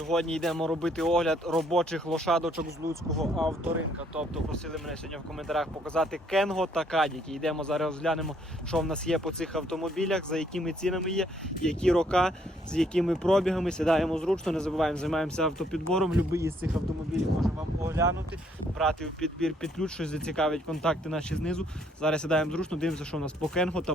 Сьогодні йдемо робити огляд робочих лошадочок з Луцького авторинка. Тобто просили мене сьогодні в коментарях показати Кенго та Кадіки. Йдемо зараз розглянемо, що в нас є по цих автомобілях, за якими цінами є, які рока, з якими пробігами. Сідаємо зручно, не забуваємо, займаємося автопідбором. Любий із цих автомобілів можемо вам оглянути, брати в підбір під ключ, щось зацікавить контакти наші знизу. Зараз сідаємо зручно, дивимося, що в нас по Кенго та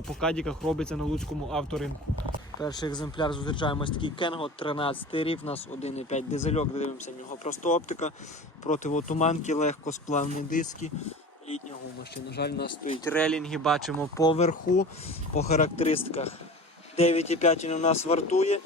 по Кадіках робиться на Луцькому авторинку. Перший екземпляр зустрічаємо ось такий Кенго, 13 рік, у нас 1,5 дизельок, дивимося в нього просто оптика, противотуманки, легкосплавні диски, літня гума. Ще, на жаль, у нас стоїть. Релінги, бачимо поверху, по характеристиках. 9,5 він у нас вартує,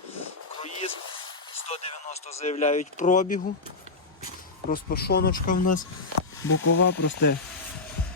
круїз 190 заявляють пробігу, розпашоночка в нас, бокова, просте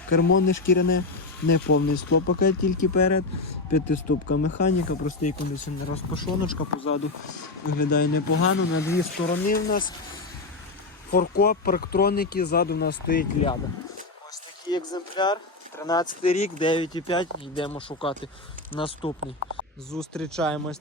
кермо не шкіряне, не повний склопакет тільки перед. П'ятиступка механіка, простий кондиціонер розпашоночка, позаду виглядає непогано. На дві сторони в нас форкоп, парктроники, ззаду в нас стоїть ляда. Ось такий екземпляр. 13 рік, 9,5. Йдемо шукати наступний. Зустрічаємо ось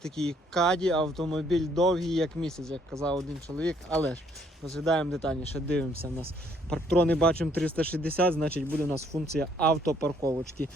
каді, автомобіль довгий, як місяць, як казав один чоловік, але ж розглядаємо детальніше, дивимося. У нас парктрони бачимо 360, значить буде у нас функція автопарковочки.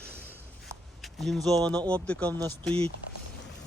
Лінзована оптика в нас стоїть.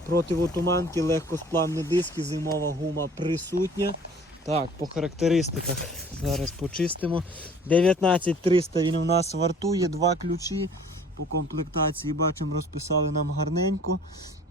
Противотуманки, легкосплавні диски, зимова гума присутня. Так, по характеристиках зараз почистимо. 19300 він у нас вартує, два ключі. По комплектації бачимо, розписали нам гарненько.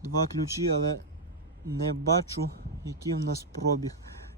Два ключі, але не бачу, який в нас пробіг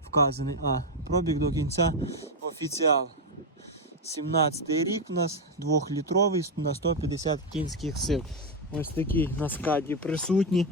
вказаний. А, пробіг до кінця офіціал. 17 й рік у нас 2-літровий на 150 кінських сил. Ось такий на скаді присутні.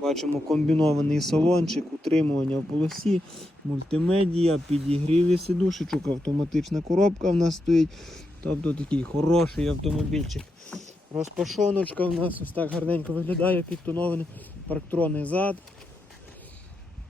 Бачимо комбінований салончик, утримування в полосі, мультимедія, підігріві сидушечок, автоматична коробка в нас стоїть. Тобто такий хороший автомобільчик. Розпашоночка в нас ось так гарненько виглядає, підтонований парктронний зад.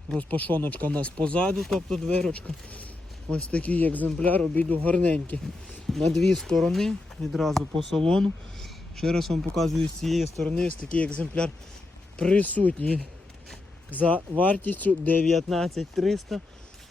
Розпашоночка в нас позаду, тобто дверочка. Ось такий екземпляр обіду гарненький. На дві сторони, відразу по салону. Ще раз вам показую з цієї сторони ось такий екземпляр присутній за вартістю 19300.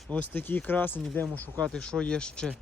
Ось такий красень, йдемо шукати, що є ще.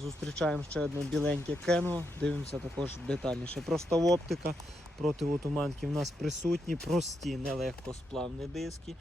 Зустрічаємо ще одне біленьке кено, дивимося також детальніше. Проста оптика, противотуманки в нас присутні, прості, нелегкосплавні диски.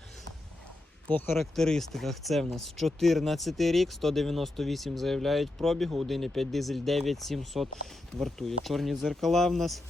По характеристиках це в нас 14 рік, 198 заявляють пробігу, 1,5 дизель 9700 вартує. Чорні дзеркала в нас,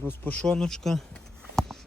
розпашоночка,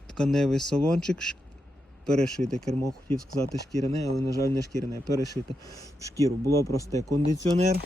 тканевий салончик, перешите кермо, хотів сказати шкіряне, але, на жаль, не шкіряне, перешите в шкіру. Було просте кондиціонер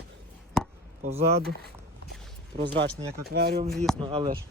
позаду. Прозрачний як акваріум, звісно, але ж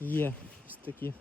є ось такі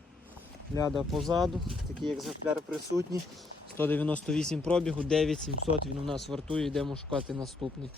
ляда позаду, такий екземпляр присутній. 198 пробігу, 9700 він у нас вартує, йдемо шукати наступний.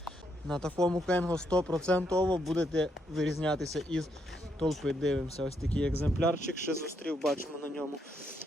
На такому кенго 100% будете вирізнятися із толпи. Дивимося, ось такий екземплярчик ще зустрів, бачимо на ньому.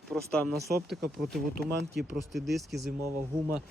Проста в нас оптика, противотуманки, прості диски, зимова гума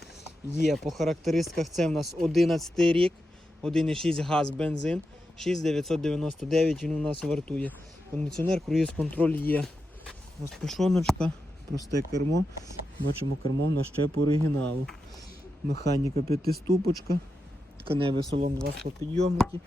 є. По характеристиках це в нас 11 рік, 1,6 газ, бензин, 6999 він у нас вартує. Кондиціонер, круїз контроль є. Розпишоночка, просте кермо. Бачимо кермо в нас ще по оригіналу. Механіка п'ятиступочка. Тканевий салон, два склопідйомники.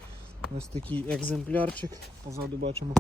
Ось такий екземплярчик. Позаду бачимо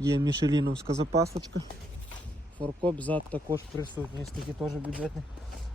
є мішеліновська запасочка. Форкоп зад також присутній. Ось такий теж бюджетний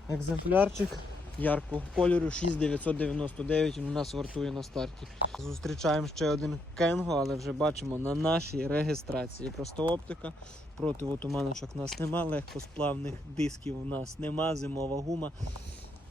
екземплярчик. Яркого кольору 6999 він у нас вартує на старті. Зустрічаємо ще один кенго, але вже бачимо на нашій реєстрації. Просто оптика. Противотуманочок у нас нема, легкосплавних дисків у нас нема, зимова гума.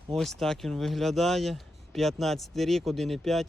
Ось так він виглядає. 15 рік, 1,5.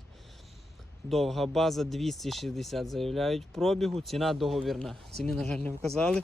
Довга база 260 заявляють пробігу. Ціна договірна. Ціни, на жаль, не вказали.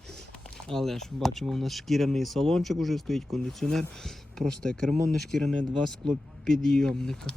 Але ж бачимо, у нас шкіряний салончик уже стоїть, кондиціонер. Просте кермо не шкіряне, два склопідйомника.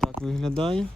Так виглядає.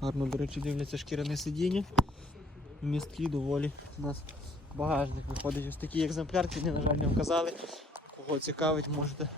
Гарно, до речі, дивляться шкіряне сидіння. Містки доволі у нас багажник виходить. Ось такий екземпляр, ціни, на жаль, не вказали. Кого цікавить, можете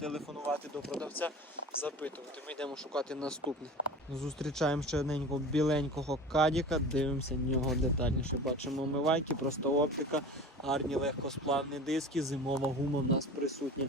телефонувати до продавця, запитувати. Ми йдемо шукати наступне. Зустрічаємо ще одненького біленького кадіка, дивимося на нього детальніше. Бачимо омивайки, просто оптика, гарні легкосплавні диски, зимова гума в нас присутня.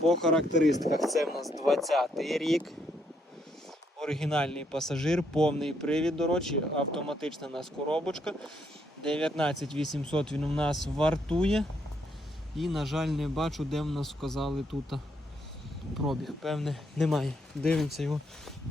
По характеристиках це в нас 20-й рік. Оригінальний пасажир, повний привід, до речі, автоматична у нас коробочка. 19800 він у нас вартує. І, на жаль, не бачу, де в нас вказали тут пробіг. Певне, немає. Дивимося його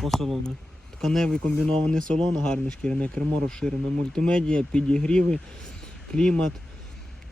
по салону. Тканевий комбінований салон, гарне шкіряне кермо, розширена мультимедія, підігріви, клімат,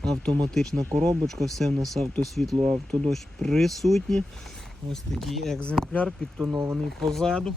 автоматична коробочка, все в нас автосвітло, автодощ присутні. Ось такий екземпляр, підтонований позаду.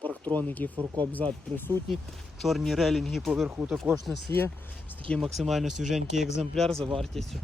Парктроники, фуркоп зад присутні. Чорні релінги поверху також у нас є. Ось такий максимально свіженький екземпляр за вартістю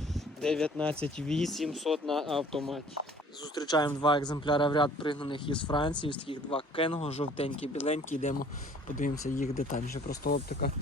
19800 на автоматі. Зустрічаємо два екземпляри в ряд пригнаних із Франції. Ось таких два кенго, жовтенькі, біленькі. Йдемо, подивимося їх детальніше. Просто оптика.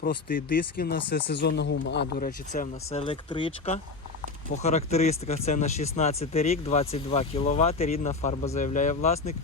Прості диски, у нас сезонна гума. А, до речі, це в нас електричка. По характеристиках це на 16 рік, 22 кВт. Рідна фарба заявляє власник.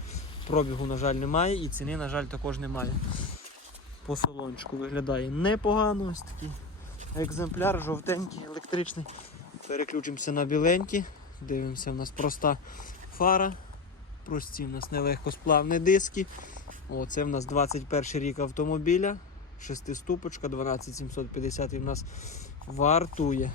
Пробігу, на жаль, немає і ціни, на жаль, також немає. По салончику виглядає непогано. Ось такий екземпляр, жовтенький, електричний. Переключимося на біленькі, Дивимося, в нас проста фара. Прості в нас нелегкосплавні диски. Оце це в нас 21 рік автомобіля. Шестиступочка, 12750 і в нас вартує.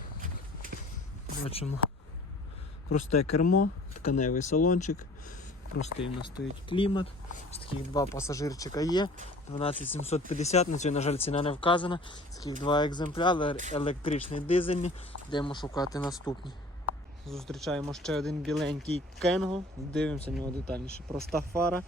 Бачимо просте кермо, тканевий салончик. Простий у нас стоїть клімат. Ось таких два пасажирчика є. 12750, на цю, на жаль, ціна не вказана. З таких два екземпляри, електричний дизельний. Йдемо шукати наступні. Зустрічаємо ще один біленький Кенго. Дивимося на нього детальніше. Проста фара.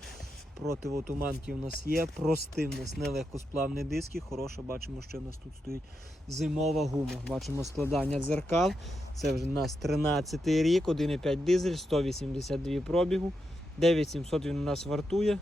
Противотуманки у нас є. Простий у нас нелегкосплавні диски. Хороше, бачимо, що в нас тут стоїть зимова гума. Бачимо складання дзеркал. Це вже у нас 13 рік, 1,5 дизель, 182 пробігу. 9700 він у нас вартує.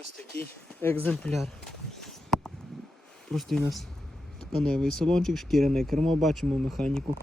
Ось такий екземпляр. Простий у нас тканевий салончик, шкіряне кермо, бачимо механіку.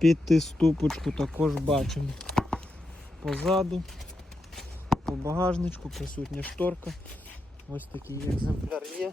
П'ятиступочку також бачимо. Позаду, по багажничку присутня шторка. Ось такий екземпляр є.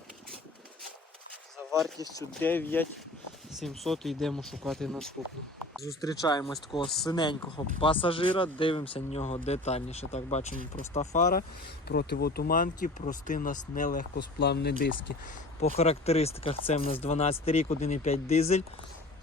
За вартістю 9700 йдемо шукати наступний. Зустрічаємось такого синенького пасажира, дивимося на нього детальніше. Так, бачимо проста фара, противотуманки, прості в нас нелегкосплавні диски. По характеристиках це в нас 12 рік, 1,5 дизель.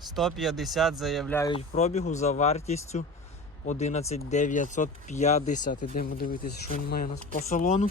150 заявляють пробігу за вартістю 11950. Ідемо дивитися, що він має у нас по салону.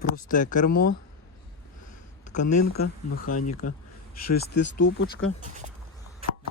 Просте кермо, тканинка, механіка, шестиступочка.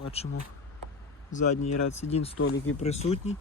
Бачимо задній ряд сидінь, столики присутні.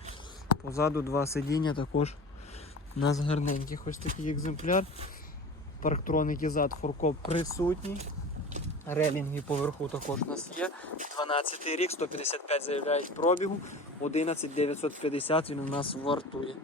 Позаду два сидіння також у нас гарненьких. Ось такий екземпляр. Парктроники зад фуркоп присутній. Релінги поверху також у нас є. 12 рік, 155 заявляють пробігу, 11950 він у нас вартує.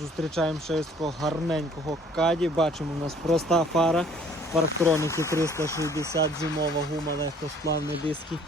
Зустрічаємо ще такого гарненького каді. Бачимо, у нас проста фара, парктроники 360, зимова гума, легкосплавні диски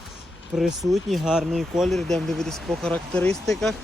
присутні, гарний колір. Йдемо дивитися по характеристиках.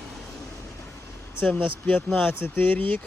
Це в нас 15 рік,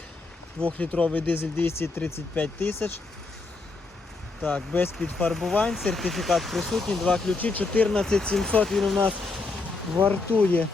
2-літровий дизель 235 тисяч. Так, без підфарбувань, сертифікат присутній, два ключі, 14700 він у нас вартує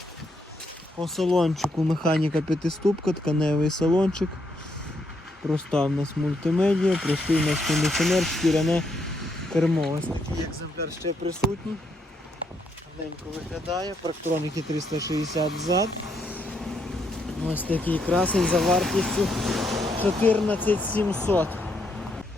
по салончику. Механіка п'ятиступка, тканевий салончик. Проста в нас мультимедіа, простий у нас кондиціонер, шкіряне кермо. Ось такий екземпляр ще присутній. Гарненько виглядає, парктроники 360 зад. Ось такий красень за вартістю 14700.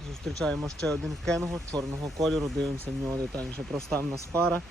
Зустрічаємо ще один кенго чорного кольору, дивимося в нього детальніше. Проста в нас фара,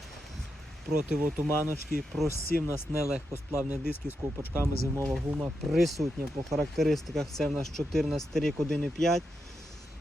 противотуманочки, прості в нас нелегкосплавні диски з ковпачками, зимова гума присутня. По характеристиках це в нас 14 рік 1,5.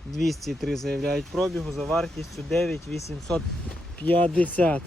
203 заявляють пробігу за вартістю 9850.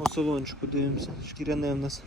По салончику дивимося. Шкіряне в нас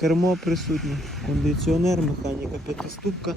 кермо присутнє, кондиціонер, механіка п'ятиступка,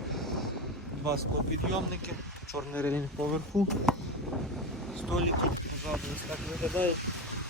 два склопідйомники, чорний релінг поверху, столики, ззаду ось так виглядають.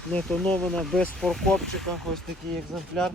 не тонована, без поркопчика. Ось такий екземпляр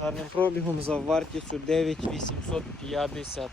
гарним пробігом за вартістю 9850.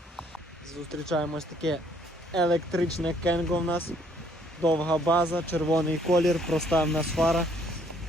Зустрічаємо ось таке електричне кенго в нас. Довга база, червоний колір, проста в нас фара,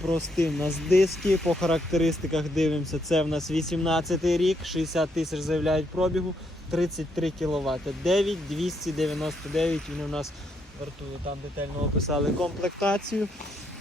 прості в нас диски. По характеристиках дивимося, це в нас 18 рік, 60 тисяч заявляють пробігу, 33 кВт. 9299 він у нас вартує. Там детально описали комплектацію.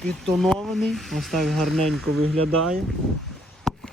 Підтонований, ось так гарненько виглядає.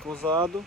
Позаду.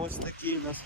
Ось такий у нас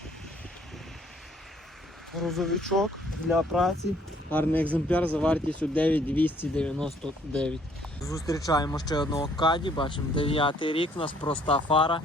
грузовичок для праці. Гарний екземпляр за вартістю 9299. Зустрічаємо ще одного каді, бачимо 9 рік, у нас проста фара,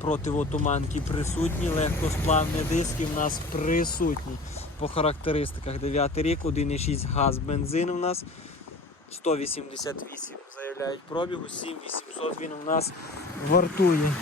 противотуманки присутні, легкосплавні диски в нас присутні. По характеристиках 9 рік, 1,6 газ, бензин у нас. 188 заявляють пробігу, 7800 він у нас вартує.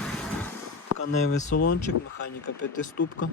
Тканевий салончик, механіка п'ятиступка.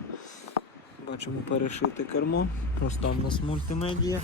Бачимо перешите кермо, просто в нас мультимедія.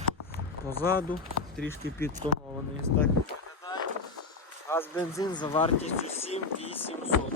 Позаду, трішки підтонований. Газ бензин за вартістю 7800.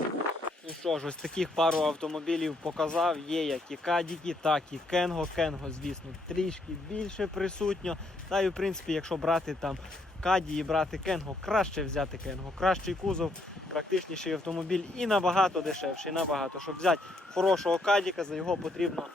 Ну що ж, ось таких пару автомобілів показав. Є як і Кадіки, так і Кенго. Кенго, звісно, трішки більше присутньо. Та й в принципі, якщо брати там Каді і брати Кенго, краще взяти Кенго. Кращий кузов, практичніший автомобіль і набагато дешевший. Набагато. Щоб взяти хорошого Кадіка, за його потрібно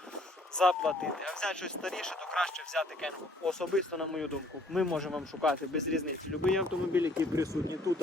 заплатити. А взяти щось старіше, то краще взяти Кенго. Особисто, на мою думку, ми можемо вам шукати без різниці. Любий автомобіль, який присутній тут.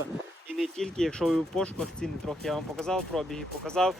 І не тільки, якщо ви в пошуках, ціни трохи я вам показав, пробіги показав.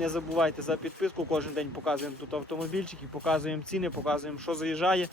Не забувайте за підписку. Кожен день показуємо тут автомобільчики, показуємо ціни, показуємо, що заїжджає.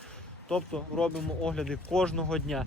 Тобто робимо огляди кожного дня.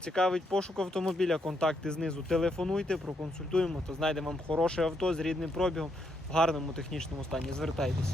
Цікавить пошук автомобіля, контакти знизу. Телефонуйте, проконсультуємо, то знайдемо вам хороше авто з рідним пробігом в гарному технічному стані. Звертайтесь.